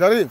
Karim.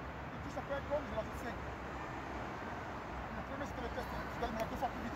ça peut être comme je la fais 5. Le premier, c'était le test. Je dois me la deux fois plus vite.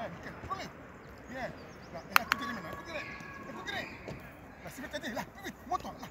Boleh? Ya. Aku kena mana? Aku kena. Aku kena. Lah, sebab tadi lah. Motor lah.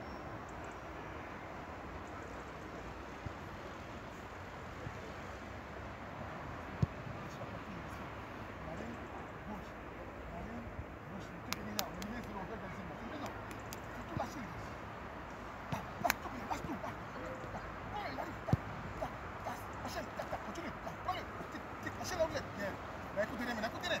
maintenant, continue.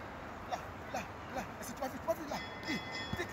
Là, là, là. Est-ce que tu m'as vu Tu m'as vu là Tic, tic,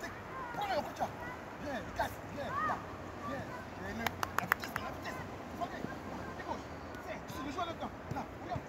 tic. Prends-le, coach. Viens, casse, viens, là, viens. Et le, la vitesse, la vitesse. Ok, et gauche. Tiens, tu le joues là-dedans. Là, regarde.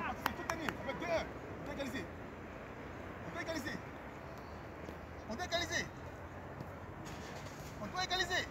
Ah, tu sais, tout gagné. Avec deux heures. On peut égaliser. On peut égaliser. On peut égaliser. On doit égaliser.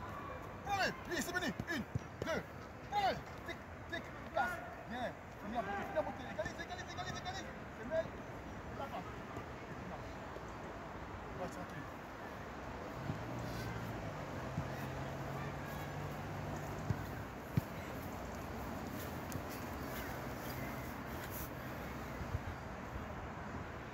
Prends-le. Lui, c'est venu. Une.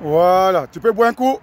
Voilà. Tu peux boire un coup